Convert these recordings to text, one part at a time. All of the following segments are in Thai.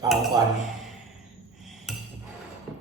เป่าก่อน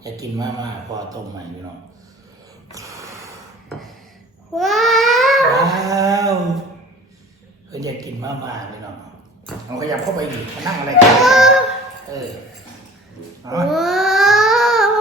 จะกินมากมากๆพอต้มใหม่พี่น้องว้าวว้าวเพื่อนอยากกินมากมากๆพี่น้องเอาขยับเข้าไปดิมานั่งอะไรกันเออเอาว้าว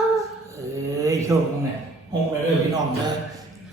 เอ้ยโชคมึงเนี่ยโอ้ยเด้อพี่น้องเด้อ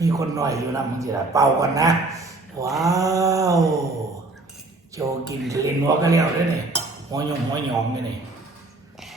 มีคนหน่อยอยู่นะมึงจะละเป่าก่อนนะ ว้าวโชว์กินเล่นหัวก็เลี้ยวเด้วยนี่หัวหยงหัวหยองนี่นี่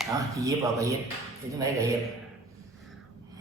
เอะยิบเอาไปเฮ็ดเฮ็ดจังไดก็เฮ็ด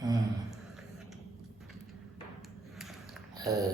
อืมเออ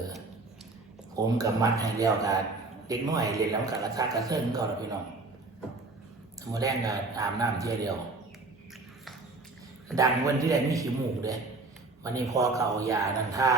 ผมกับมัดให้เดียวกันเด็กน้อยเรียนแล้วกับกระซักกระเซิงก็แล้วพี่น้องมือแรกก็อาบน้ำเที่ยวเดียว ดังวันที่ใดมีขี้มูกเด้วันนี้พอเขาเอายานันท่า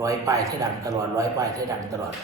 ร้อยป้ายที่ดังตลอดร้อยป้ายที่ดังตลอด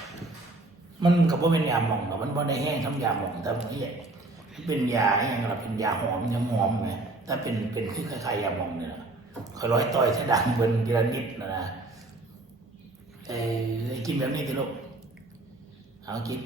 มันกับว่าเป็นยาหม่องเนาะมันบ่ได้แห้งทำยาหม่องแต่มันเนี่ย เป็นยาอหย่างเราเป็นยาหอมยังหอมไงถ้าเป็นเป็นคือคล้ายๆยาหม่องเนี่ยนะคอยร้อยต่อยที่ดังบนทีละนิดนะนะเออกินแบบนี้สิลูกเอากิน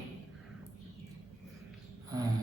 อืม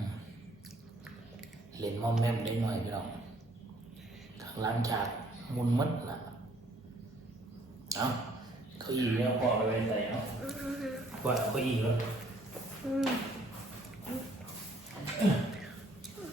เล่นมอมแมมได้หน่อยพี่น้องข้างหล่างฉากมุนมัดละเอาเขาอีแล้วพอไปใส่เนาะว่าเอาเขาอีแล้วอืม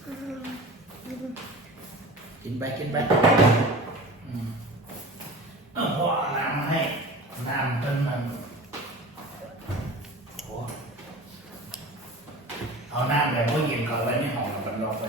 กินไปกินไปอืมเอาพ่อเอาน้ำมาให้น้ำเป็นมันโอ้เอาน้ำแบบว่าเย็นก่อนไว้ในห้องมันรอไป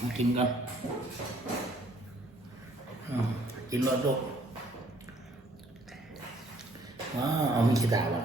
มากินกันอืมกินรสลูกว้าวเอามีขีดาวะ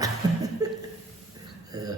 เออ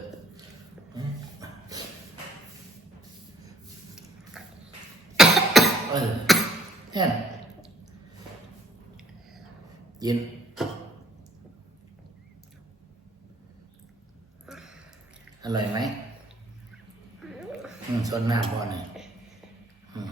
เออแท่น ยิน อร่อยไหมอืมชนน้ำพอหน่อยอืม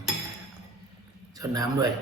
ชนน้ำด้วย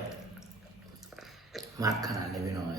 มักขนาดนี้ไปหน่อย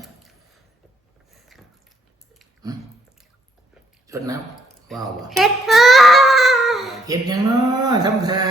อืมชนน้ำว้าวว่ะเผ็ดค่ะเผ็ดยังเนาะทำคา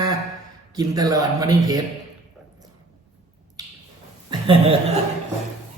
กินตลอดมานี่เผ็ด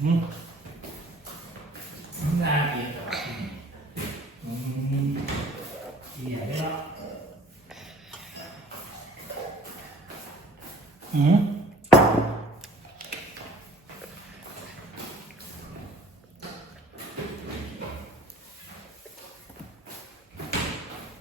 อื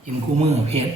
กินคู่มือเผ็ด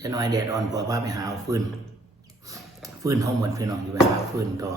จะน้อยแดดอ่อนพอพาไปหาเอาฟืนฟืนห้องหมดพี่น้องอยู่ไปหาฟืนต่อ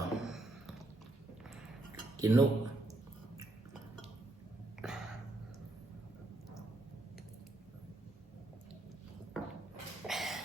กินลูก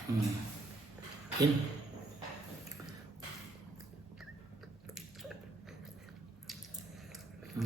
อืมกิน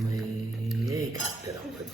ไม่ขัดเดี๋ยวเราเพิ่น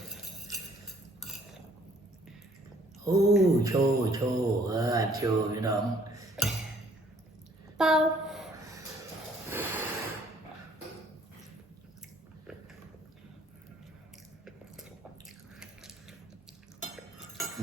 โอ้โชว์โชว์ เออโชว์พี่น้องเป่า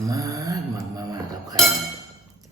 มากมากมากมากครับใคร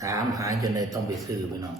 ถามหาจนเลยต้องไปซื้อไปน้อง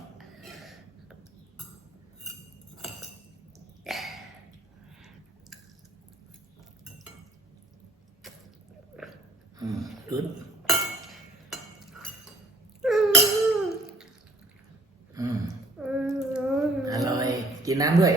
อืมดุด อืม อืม อืม อร่อย กิ นน้ำด้วย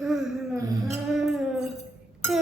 อืมอืมอืมอื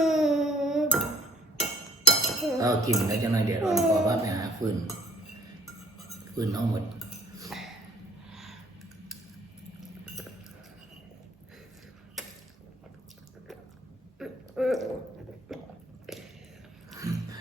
มเอากินแล้วจะหน่อยเดี๋ยวเราขอว่าไปหาฟืนฟืนทั้งหมด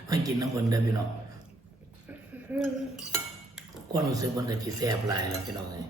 ไม่กินน้ำคนเดินพี่น้อง ความรู้สึกมันจะที่แสบหลายแล้วพี่น้องเลย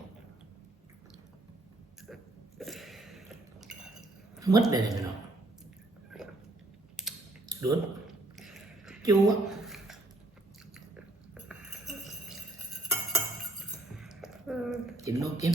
หมดเลยพี่น้องดูดจู๊กินลูกกิน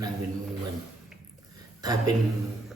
นั่งเป็นหมูเบินถ้าเป็น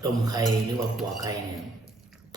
ต้มไข่หรือว่าขัวไข่เนี่ย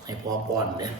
ให้พอป้อนเลย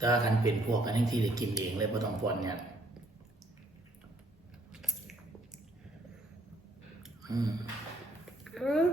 ถ้ากันเป็นพวกกันทั้งที่ได้กินเองเลยไม่ต้องป้อนเนี่ยอืมอืม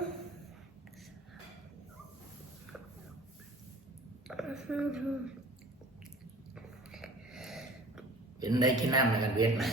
เป็นได้กินน้ำในกันเวทไหม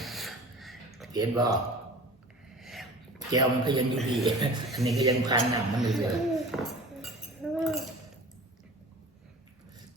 เวทบ่แก้วมันก็ยังอยู่ดี อันนี้ก็ยังพันน้ำมันอยู่เลย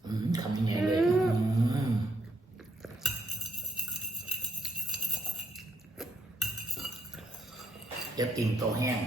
อืมคำยังไงเลยอืม จะติ่งโตแห้ง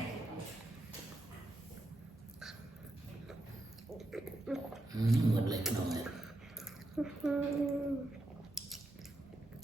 อืมหมดเลยพี่น้องเลย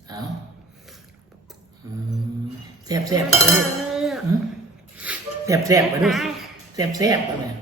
เอาแซ่บแซ่บไปด้วยแซ่บแซ่บไปด้วยแซ่บแซ่บไปเลย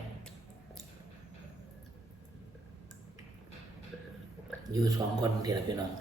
อยู่สองคนเดียวพี่น้อง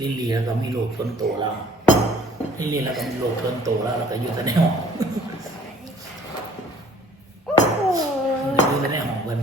ลิลลี่แล้วก็มีลูกคนโตแล้ว ลิลลี่แล้วก็มีลูกคนโตแล้วแล้วก็อยู่แต่ในห้องอยู่แต่ในห้องเพิ่น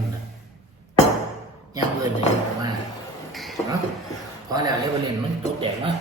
ย่างเพิ่นเลยออกมาเนาะพอแล้วเรียกว่าเล่นมันตกแดดเนาะ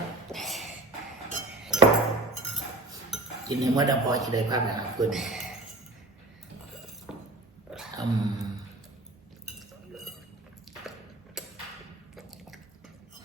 กินให้เมื่อดำพอจะได้ภาพนะครับคุณอืม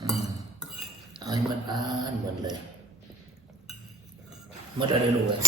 อืมเอาให้หมันพานหมดเลยห มดอะไรรู้เลย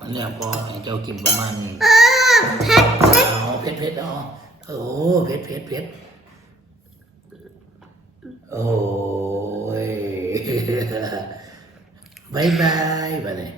มันแล้วพอให้เจ้ากินประมาณนี้เอาเพชรเพชรเอาโอ้เพชรเพชรเพชรโอ้ยบายบายไปเลย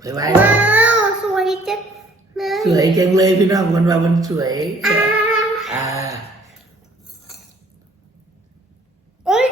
บายบายว้าวสวยจังเลยสวยจังเลยพี่น้องมันว่ามันสวยอ่า อ่าเอ้ย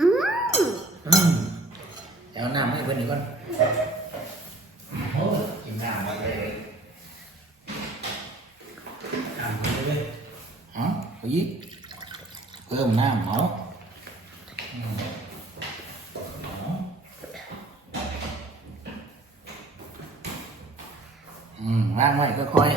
อืมอืมเอาน้ำให้เพื่อนอีกก่อนโอ้กินน้ำมาเลยน้ำมาเลยเอ๋อเอายิเพิ่มน้ำเอาอืมเอาอืมว่างไว้ก็ค่อย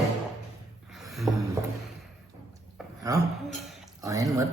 ๆอืม เอาเอาให้หมด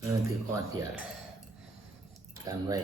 เออถือคอเสียกันไว้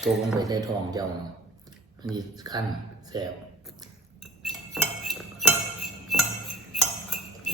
โตมันไปได้ทองเจ้าน่ะมันมีขั้นแสบ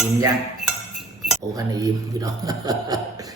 ยิ้มยังโอ้พันยิ้มพี่น้อง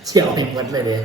เชี่ยวให้หมดเลยเลย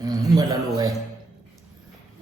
อืมเมื่อเราลูกเลย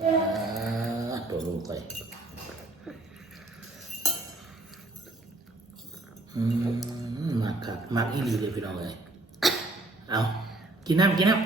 อ่าตัวลูกไป อืมมากครับมากอีหลีเลยพี่น้องเลยเอากินน้ำกินน้ำ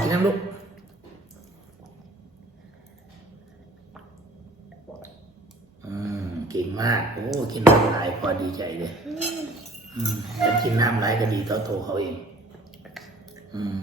กินน้ำลูกอืมเก่งมากโอ้กินน้ำหลายพอดีใจเลยอืมแต่กินน้ำหลายก็ดีต่อตัวเขาเอง อืม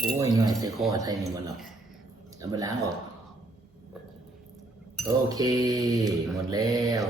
โอ้ยง่ายใส่คอใส่นี่หมดแล้วเอาไปล้างออก โอเค หมดแล้ว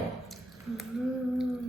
อืม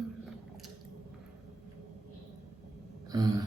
ม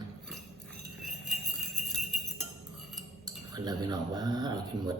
หมดแล้วพี่น้องว่าเรากินหมด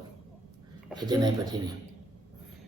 ไปจะไหนประเทศนี้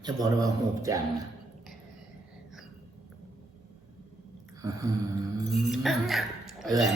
จะบอกเลยว่าหูจังนะอื้อหือเออ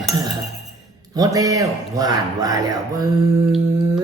หมดแล้วหวานหวานแล้วเบ้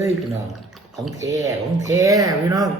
ยพี่น้อง ของแท้ของแท้พี่น้อง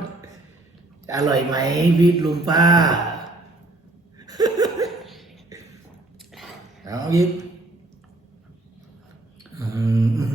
อร่อยไหมวิทย์ลุงป้าเอายิบอืมอื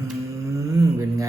มเป็นไง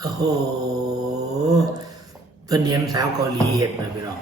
โอ้โหเพิ่นเห็นสาวเกาหลีเห็ดนะพี่น้อง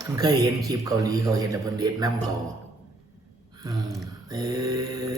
เพิ่นเคยเห็นคลิปเกาหลีเขาเห็นแล้วเพิ่นเห็ดน้ำเขาอืมเอ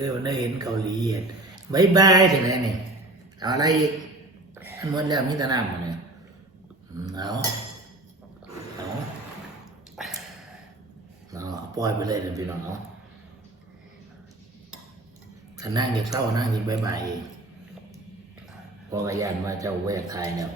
อมันได้เห็นเกาหลีเห็ดบายบายถึงไหนนี่เอาอะไรอีก อันหมดแล้วมีแต่น้ำมดเลยอืมเอาเอาเอาปล่อยไปเลยเดี๋ยวพี่น้องเอาถ้านั่งอยากเศร้านั่งอยากบายบายเองพอกระยานว่าเจ้าไ่อยากทายแล้ว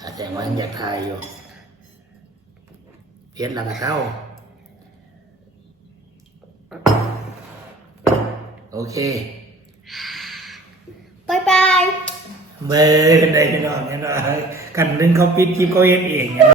ถ้าแจ้งว่าอยากทายอยู่เพี้ยนแล้วก็เศร้าโอเค บายบาย เบอร์ได้พี่น้องเนี่ยเนาะกันนึงเขาปิดคลิปเขาเห็นเองเนี่ย